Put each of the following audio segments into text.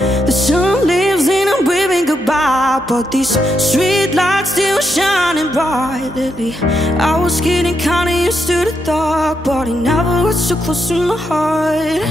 The sun lives in a waving goodbye, but these street lights still shining bright. Lately, I was getting kinda used to the dark, but it never got so close to my heart.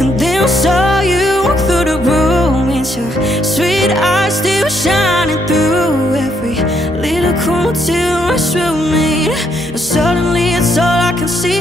And then I saw you walk through the room, and your sweet eyes still shining through every little corner till I swim me. And suddenly, it's all I can see.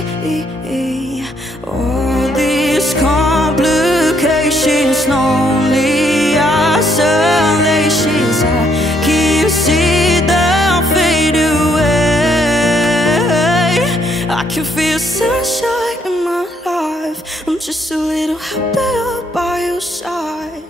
I them fade away. I can feel sunshine in my life. I'm just a little happier by your side.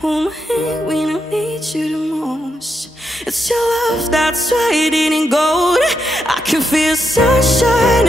Hold my hand when I need you the most. It's your love that's waiting in gold. I can feel sunshine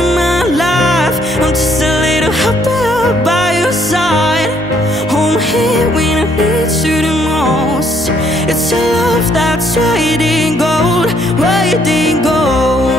It's your love that's in gold, waiting in gold.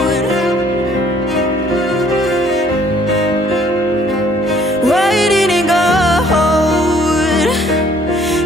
waiting in gold.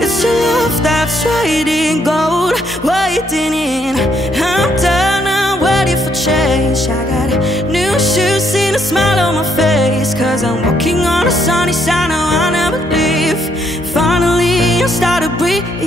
It's your love that's waiting in gold, waiting in. I'm done, I'm ready for change. I got new shoes and a smile on my face. Cause I'm walking on the sunny side, now I never leave. Finally, I start to breathe.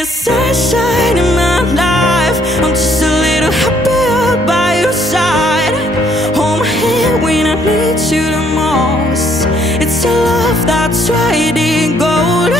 I feel sunshine in my life. I'm just a little happier by your side. Hold my hand when I need you the most. It's your love that's writing gold.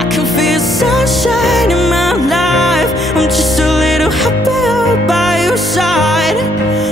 I can feel sunshine in my life. I'm just a little happier by your side.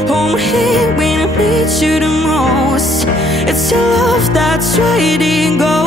Hold my hand when I need you the most. It's your love that's gold,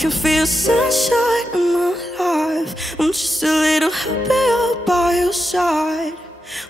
can feel sunshine in my life. I'm just a little happier by your side.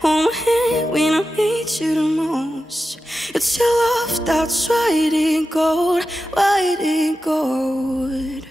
Hold my hand when I need you the most. It's your love that's waiting in gold, waiting in gold.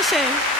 Dankeschön.